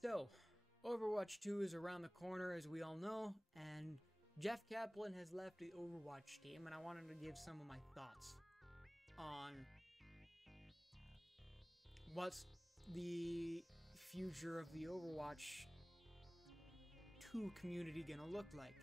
So, Overwatch 2 is around the corner, as we all know, and Jeff Kaplan has left the Overwatch team, and I wanted to give some of my thoughts on what's the future of the Overwatch 2 community gonna look like.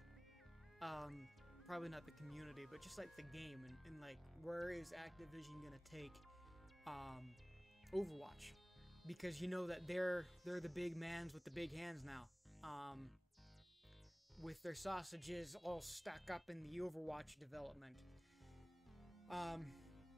Um, probably not the community, but just like the game, and, and like where is Activision gonna take um, Overwatch? Because you know that they're they're the big mans with the big hands now. Um, with their sausages all stuck up in the Overwatch development. Um,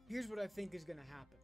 here's what I think is going to happen.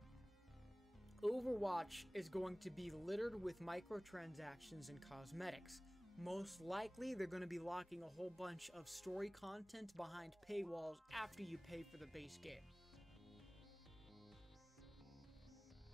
Overwatch is going to be littered with microtransactions and cosmetics. Most likely, they're going to be locking a whole bunch of story content behind paywalls after you pay for the base game.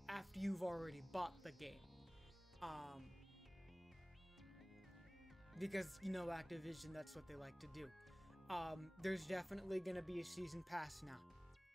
After you've already bought the game. Um, because, you know, Activision, that's what they like to do. Um, there's definitely going to be a season pass now.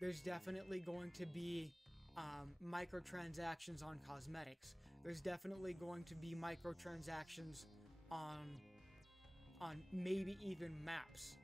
There's definitely going to be um, microtransactions on cosmetics. There's definitely going to be microtransactions on on maybe even maps.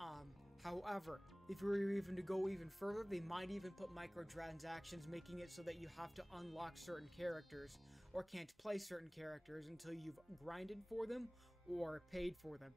Um, However, if we were even to go even further, they might even put microtransactions, making it so that you have to unlock certain characters, or can't play certain characters until you've grinded for them or paid for them.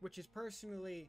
Which is personally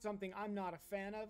something I'm not a fan of.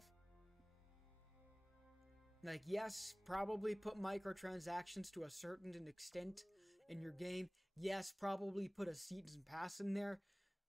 Like, yes, probably put microtransactions to a certain extent in your game. Yes, probably put a season pass in there.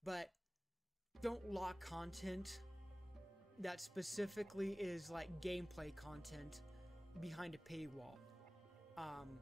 But don't lock content that specifically is like gameplay content behind a paywall. Um,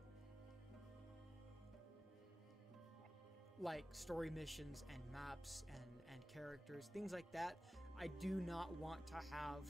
like story missions and maps and, and characters, things like that, I do not want to have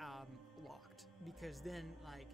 um, locked because then, like,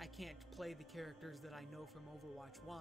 I can't play the characters that I know from Overwatch 1.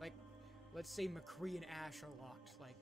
Like, let's say McCree and Ashe are locked. Like,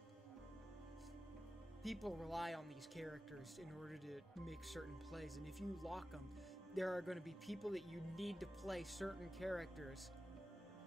people rely on these characters in order to make certain plays, and if you lock them, there are going to be people that you need to play certain characters,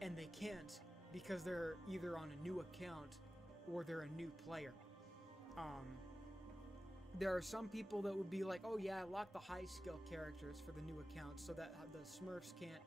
and they can't because they're either on a new account or they're a new player. Um, there are some people that would be like, oh yeah, lock the high skill characters for the new accounts so that the Smurfs can't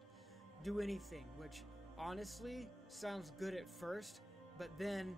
do anything, which honestly sounds good at first, but then.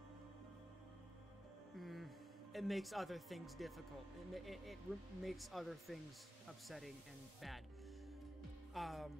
Mm, it makes other things difficult. It, it, it makes other things upsetting and bad. Um,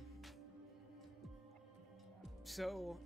so,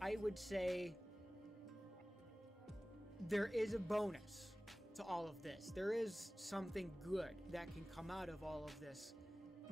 I would say there is a bonus to all of this. There is something good that can come out of all of this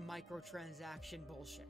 microtransaction bullshit.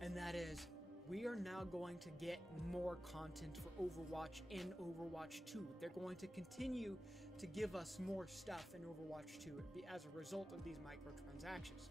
And that is we are now going to get more content for Overwatch in Overwatch 2. They're going to continue to give us more stuff in Overwatch 2 as a result of these microtransactions.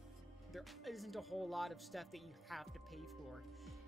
There isn't a whole lot of stuff that you have to pay for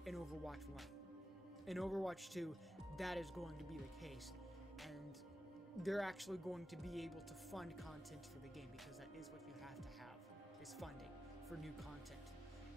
in Overwatch 1. In Overwatch 2, that is going to be the case. And they're actually going to be able to fund content for the game because that is what you have to have, is funding for new content.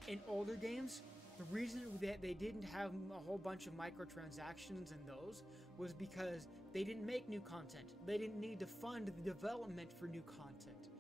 In older games, the reason that they didn't have a whole bunch of microtransactions in those was because they didn't make new content. They didn't need to fund the development for new content.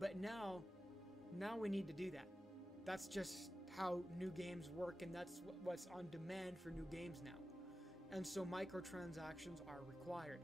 But now, now we need to do that. That's just how new games work, and that's what's on demand for new games now. And so microtransactions are required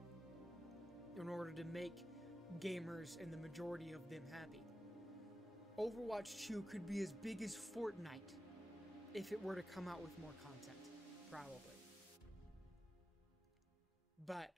in order to make gamers and the majority of them happy. Overwatch 2 could be as big as Fortnite if it were to come out with more content, probably. But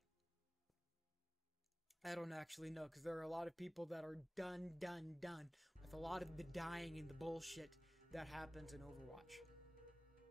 I don't actually know because there are a lot of people that are done, done, done with a lot of the dying and the bullshit that happens in Overwatch.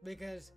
Because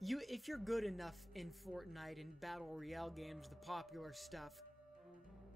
you, if you're good enough in Fortnite and battle royale games, the popular stuff,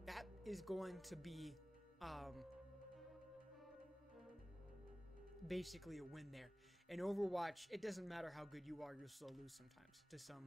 that is going to be um, basically a win there. In Overwatch, it doesn't matter how good you are, you'll still lose sometimes to some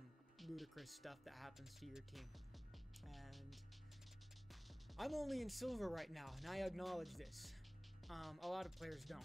ludicrous stuff that happens to your team. And I'm only in silver right now, and I acknowledge this. Um, a lot of players don't.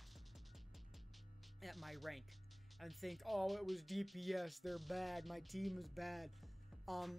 At my rank. And think, oh, it was DPS, they're bad, my team is bad. Um,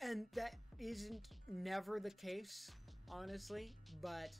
and that isn't never the case, honestly, but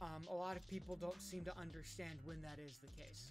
um, a lot of people don't seem to understand when that is the case.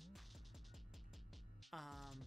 Um,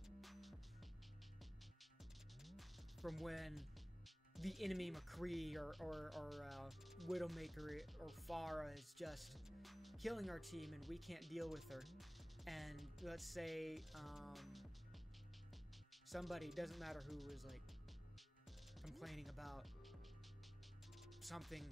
from when the enemy McCree or, or, or uh, Widowmaker or Pharah is just killing our team and we can't deal with her. And let's say um, somebody, doesn't matter who, is like complaining about something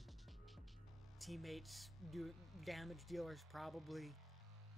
teammates do damage dealers probably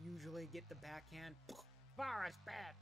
usually get the backhand. Pharah's bad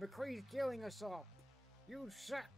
McCree's killing us all. You suck.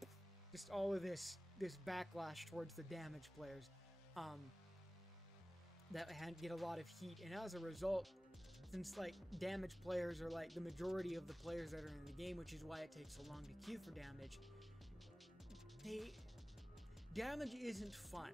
Just all of this this backlash towards the damage players um that get a lot of heat. And as a result since like damage players are like the majority of the players that are in the game which is why it takes so long to queue for damage they damage isn't fun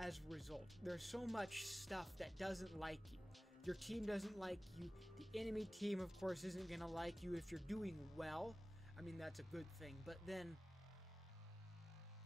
as a result. There's so much stuff that doesn't like you. Your team doesn't like you. The enemy team, of course, isn't going to like you if you're doing well. I mean, that's a good thing. But then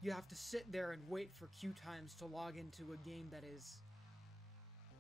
you have to sit there and wait for queue times to log into a game that is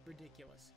ridiculous.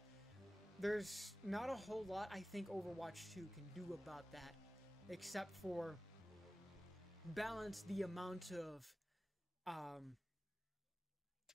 There's not a whole lot I think Overwatch 2 can do about that, except for balance the amount of um,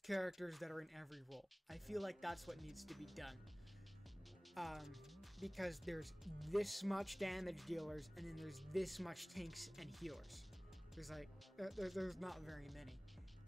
characters that are in every role. I feel like that's what needs to be done. Um, because there's this much damage dealers, and then there's this much tanks and healers. There's like, there, there's not very many.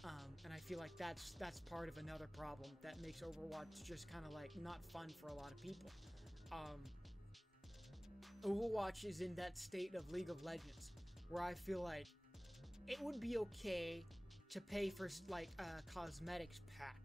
Um, and I feel like that's that's part of another problem that makes Overwatch just kind of like not fun for a lot of people. Um, Overwatch is in that state of League of Legends where I feel like it would be okay to pay for like a cosmetics pack,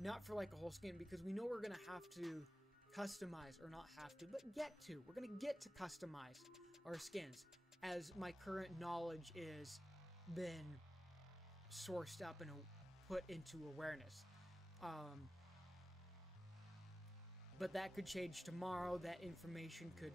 not for like a whole skin because we know we're gonna have to customize or not have to, but get to. We're gonna get to customize our skins as my current knowledge is been sourced up and put into awareness. Um, but that could change tomorrow. That information could,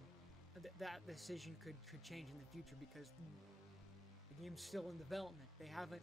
th- that decision could could change in the future because the game's still in development. They haven't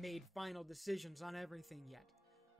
made final decisions on everything yet,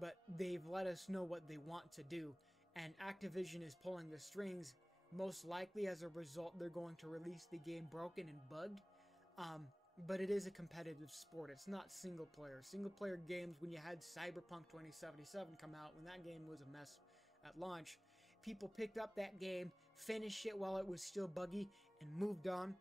but they've let us know what they want to do, and Activision is pulling the strings. Most likely, as a result, they're going to release the game broken and bugged. Um, but it is a competitive sport. It's not single player. Single player games, when you had Cyberpunk 2077 come out, when that game was a mess at launch, people picked up that game, finished it while it was still buggy, and moved on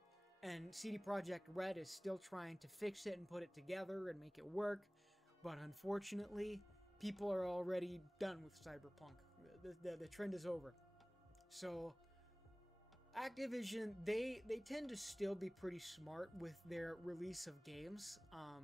and CD Projekt Red is still trying to fix it and put it together and make it work. But unfortunately, people are already done with Cyberpunk. The, the, the trend is over. So, Activision, they, they tend to still be pretty smart with their release of games. Um,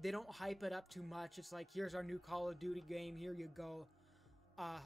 they don't hype it up too much. It's like, here's our new Call of Duty game, here you go. Uh,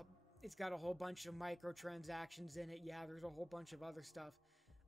it's got a whole bunch of microtransactions in it. Yeah, there's a whole bunch of other stuff.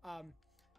Um,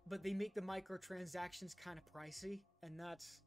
but they make the microtransactions kind of pricey, and that's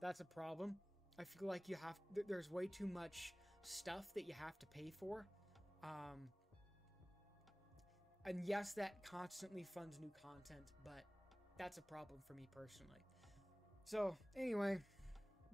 that's a problem. I feel like you have there's way too much stuff that you have to pay for. Um, and yes, that constantly funds new content, but that's a problem for me personally. So anyway,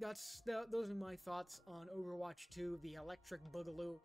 that's those are my thoughts on Overwatch 2, the Electric Boogaloo.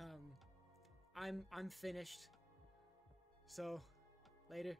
Um, I'm I'm finished. So later.